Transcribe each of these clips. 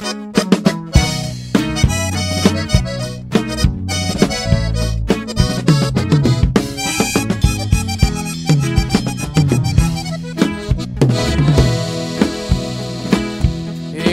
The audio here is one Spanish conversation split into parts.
Y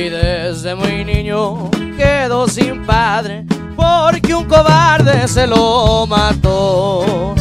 desde muy niño quedó sin padre porque un cobarde se lo mató.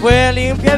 Fue limpia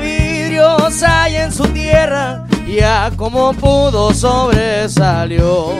ahí en su tierra, ya como pudo sobresalió.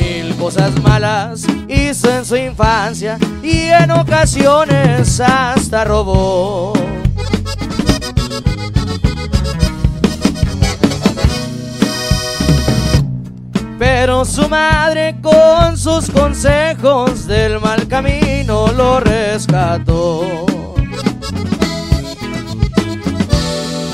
Mil cosas malas hizo en su infancia y en ocasiones hasta robó. Pero su madre con sus consejos del mal camino rescató.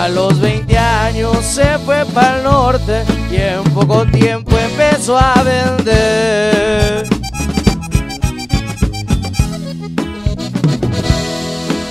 A los 20 años se fue para el norte y en poco tiempo empezó a vender.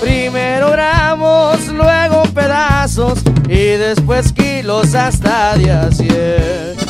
Primero gramos, luego pedazos y después kilos hasta de a cien.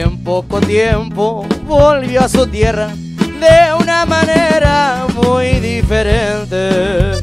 En poco tiempo volvió a su tierra de una manera muy diferente.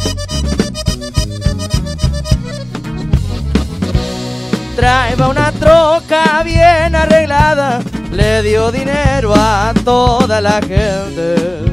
Traeba una troca bien arreglada, le dio dinero a toda la gente.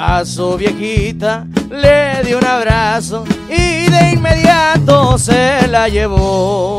A su viejita le dio un abrazo y de inmediato se la llevó.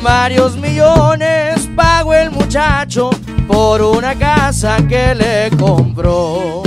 Varios millones pagó el muchacho por una casa que le compró.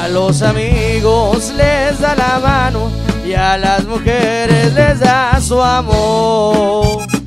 A los amigos les da la mano y a las mujeres les da su amor.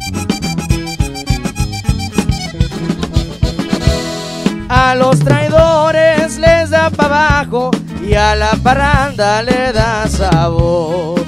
A los traidores les da para abajo y a la parranda le da sabor.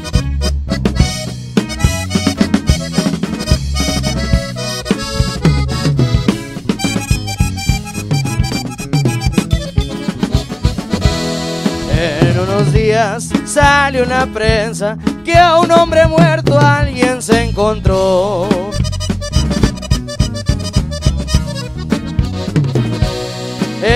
En unos días sale una prensa que a un hombre muerto alguien se encontró.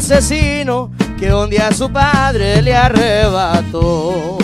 Asesino que un día su padre le arrebató.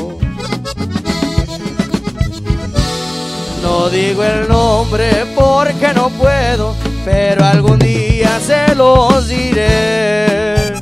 No digo el nombre porque no puedo, pero algún día se los diré.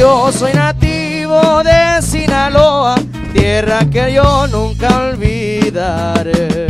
Yo soy nativo de Sinaloa, tierra que yo nunca olvidaré.